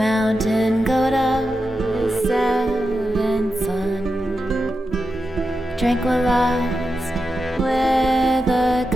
mountain goat of the seventh sun, tranquilized with a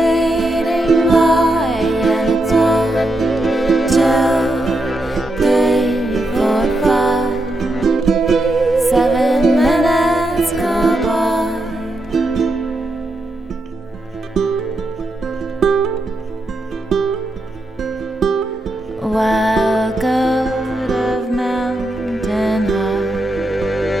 Mountain high,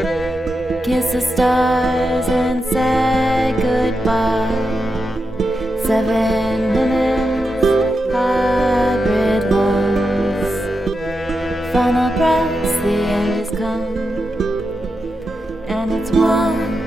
kiss the stars and say goodbye. Seven minutes, hybrid homes. Final press, the end has come. And it's one,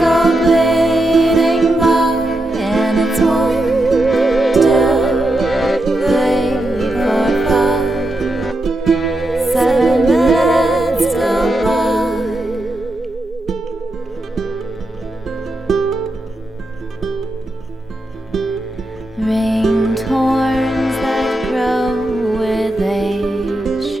That grow with age,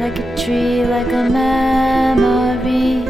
like a tree, like a memory.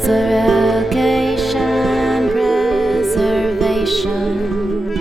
Surrogation, preservation,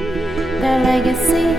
their legacy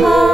double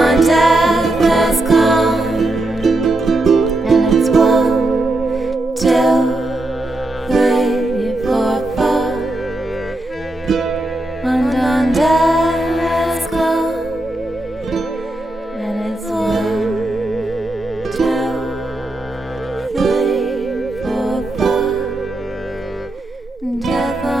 Never,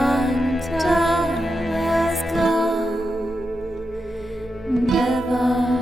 never.